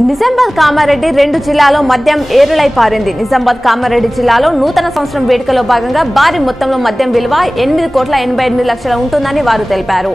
నిజామాబాద్ కామారెడ్డి రెండు జిల్లాలో మద్యం ఏరులై పారింది. నిజామాబాద్ కామారెడ్డి జిల్లాలో నూతన సంవత్సరం వేడుకలో భాగంగా భారీ మొత్తంలో మద్యం విలువ ఎనిమిది కోట్ల ఎనభై ఎనిమిది లక్షల ఉంటుందని వారు తెలిపారు.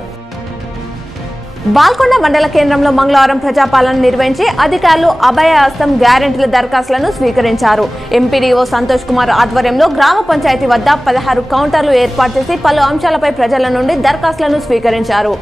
బాల్కొండ మండల కేంద్రంలో మంగళవారం ప్రజాపాలన నిర్వహించి అధికారులు అభయ హస్తం గ్యారెంటీల దరఖాస్తులను స్వీకరించారు. ఎంపీడీఓ సంతోష్ కుమార్ ఆధ్వర్యంలో గ్రామ పంచాయతీ వద్ద పదహారు కౌంటర్లు ఏర్పాటు చేసి పలు అంశాలపై ప్రజల నుండి దరఖాస్తులను స్వీకరించారు.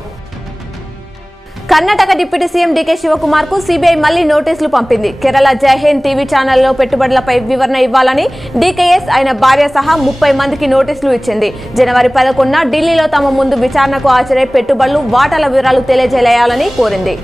కర్ణాటక డిప్యూటీ సీఎం డీకే శివకుమార్కు సిబిఐ మళ్ళీ నోటీసులు పంపింది. కేరళ జైహింద్ టీవీ ఛానల్లో పెట్టుబడులపై వివరణ ఇవ్వాలని డీకేఎస్ ఆయన భార్య సహా ముప్పై మందికి నోటీసులు ఇచ్చింది. జనవరి పదకొండున ఢిల్లీలో తమ ముందు విచారణకు హాజరై పెట్టుబడులు వాటాల వివరాలు తెలియజేయాలని కోరింది.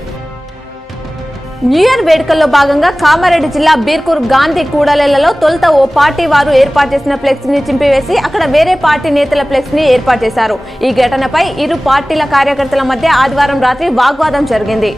న్యూ ఇయర్ వేడుకల్లో భాగంగా కామారెడ్డి జిల్లా బీర్కూర్ గాంధీ కూడలలో తొలుత ఓ పార్టీ వారు ఏర్పాటు చేసిన ఫ్లెక్స్ని చింపివేసి అక్కడ వేరే పార్టీ నేతల ఫ్లెక్స్ని ఏర్పాటు చేశారు. ఈ ఘటనపై ఇరు పార్టీల కార్యకర్తల మధ్య ఆదివారం రాత్రి వాగ్వాదం జరిగింది.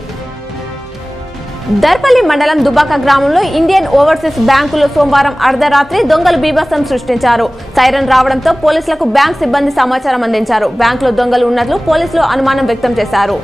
దర్పల్లి మండలం దుబాక గ్రామంలో ఇండియన్ ఓవర్సీస్ బ్యాంకులో సోమవారం అర్ధరాత్రి దొంగలు బీభత్సం సృష్టించారు. సైరన్ రావడంతో పోలీసులకు బ్యాంక్ సిబ్బంది సమాచారం అందించారు. బ్యాంకులో దొంగలు ఉన్నట్లు పోలీసులు అనుమానం వ్యక్తం చేశారు.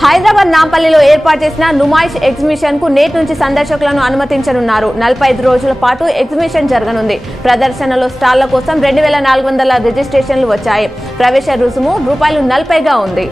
హైదరాబాద్ నాంపల్లిలో ఏర్పాటు చేసిన నుమాయిష్ ఎగ్జిబిషన్కు నేటి నుంచి సందర్శకులను అనుమతించనున్నారు. నలభై ఐదు రోజుల పాటు ఎగ్జిబిషన్ జరగనుంది. ప్రదర్శనలో స్టాళ్ళ కోసం రెండు వేల నాలుగు వందల రిజిస్ట్రేషన్లు వచ్చాయి. ప్రవేశ రుసుము రూపాయలు నలభైగా ఉంది.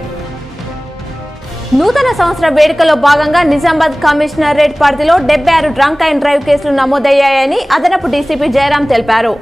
నూతన సంవత్సర వేడుకలో భాగంగా నిజామాబాద్ కమిషనరేట్ పరిధిలో డెబ్బై ఆరు డ్రంక్ అండ్ డ్రైవ్ కేసులు నమోదయ్యాయని అదనపు డీసీపీ జయరాం తెలిపారు.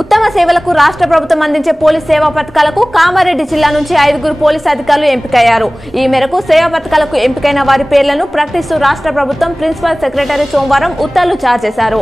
ఉత్తమ సేవలకు రాష్ట్ర ప్రభుత్వం అందించే పోలీస్ సేవా పథకాలకు కామారెడ్డి జిల్లా నుంచి ఐదుగురు పోలీస్ అధికారులు ఎంపికయ్యారు. ఈ మేరకు సేవా పథకాలకు ఎంపికైన వారి పేర్లను ప్రకటిస్తూ రాష్ట్ర ప్రభుత్వం ప్రిన్సిపల్ సెక్రటరీ సోమవారం ఉత్తర్వులు జారీ చేశారు.